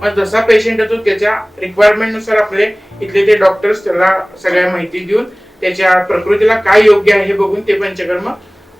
मग जसा पेशंट येतो त्याच्या रिक्वायरमेंटनुसार आपले इथले ते डॉक्टर्स त्याला सगळ्या माहिती देऊन त्याच्या प्रकृतीला काय योग्य आहे हे बघून ते पंचकर्म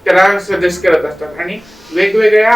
त्याला सजेस्ट करत असतात. आणि वेगवेगळ्या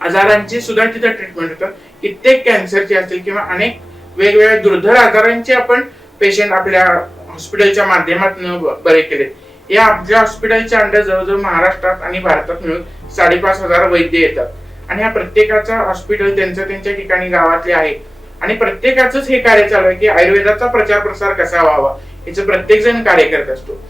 आजारांची सुद्धा तिथं ट्रीटमेंट होतात कित्येक कॅन्सरचे असतील किंवा अनेक वेगवेगळ्या दुर्धर आजारांचे आपण पेशंट आपल्या हॉस्पिटलच्या माध्यमातून बरे केले. या आपल्या हॉस्पिटलच्या अंडर जवळजवळ महाराष्ट्रात आणि भारतात मिळून साडेपाच हजार वैद्य येतात. आणि ह्या प्रत्येकाचा हॉस्पिटल त्यांचं त्यांच्या ठिकाणी गावातले आहे. आणि प्रत्येकाचंच हे कार्य चालू आहे की आयुर्वेदाचा प्रचार प्रसार कसा व्हावा याचं प्रत्येक जण कार्य करत असतो.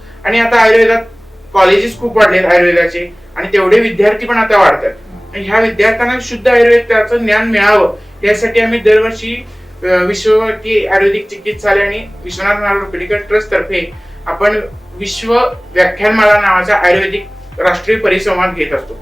आणि आता आयुर्वेदात कॉलेजेस खूप वाढलेत आयुर्वेदाचे आणि तेवढे विद्यार्थी पण आता वाढतात. आणि ह्या विद्यार्थ्यांना शुद्ध आयुर्वेदाचं ज्ञान मिळावं यासाठी आम्ही दरवर्षी अं, विश्ववर्ती आयुर्वेदिक चिकित्सालय आणि विश्वनाथ महाराज रुपेडकर ट्रस्ट तर्फे आपण विश्व व्याख्यानमाला नावाचा आयुर्वेदिक राष्ट्रीय परिसंवाद घेत असतो.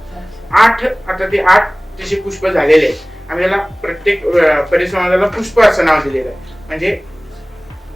आठ आता ते आठ तसे पुष्प झालेले आहेत. आम्ही त्याला प्रत्येक अं, परिसंवादाला पुष्प असं नाव दिलेलं आहे. म्हणजे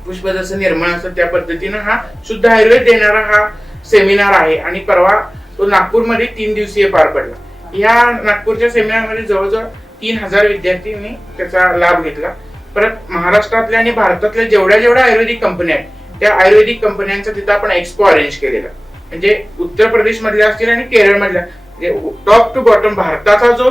पुष्प जसं निर्मळ असतं त्या पद्धतीनं हा शुद्ध आयुर्वेद देणारा हा सेमिनार आहे. आणि परवा तो नागपूरमध्ये तीन दिवसीय पार पडला. या नागपूरच्या सेमिनारमध्ये जवळजवळ तीन हजार विद्यार्थ्यांनी त्याचा लाभ घेतला. परत महाराष्ट्रातल्या आणि भारतातल्या जेवढ्या जेवढ्या आयुर्वेदिक कंपन्या आहेत त्या आयुर्वेदिक कंपन्यांचा तिथं आपण एक्सपो अरेंज केलेला म्हणजे उत्तर प्रदेश मधल्या असतील आणि केरळ मधल्या टॉप टू बॉटम भारताचा जो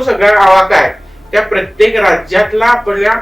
सगळा आवाका आहे त्या प्रत्येक राज्यातला आपल्या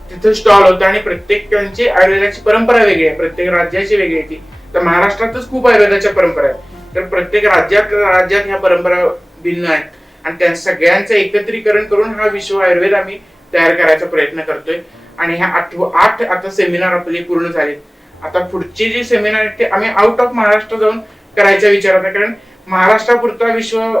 तिथं स्टॉल होता आणि प्रत्येकांची आयुर्वेदाची परंपरा वेगळी आहे. प्रत्येक राज्याची वेगळी आहे ती. तर महाराष्ट्रातच खूप आयुर्वेदाच्या परंपरा आहेत. तर प्रत्येक राज्यात राज्यात ह्या परंपरा भिन्न आहेत. आणि त्या सगळ्यांचं एकत्रीकरण करून हा विश्व आयुर्वेद आम्ही तयार करायचा प्रयत्न करतोय. आणि ह्या आठ आठ आता सेमिनार आपले पूर्ण झाले. आता पुढचे जे सेमिनार आहेत ते आम्ही आउट ऑफ महाराष्ट्र जाऊन करायचा विचार होता. कारण महाराष्ट्रापुरता विश्व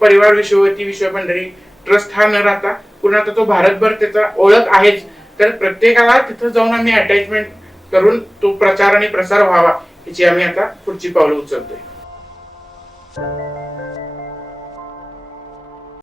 परिवार विश्ववती विश्व पंढरी ट्रस्ट हा न राहता पूर्ण आता तो भारतभर त्याचा ओळख आहेच. तर प्रत्येकाला तिथं जाऊन आम्ही अटॅचमेंट करून तो प्रचार आणि प्रसार व्हावा याची आम्ही आता पुढची पावलं उचलतोय.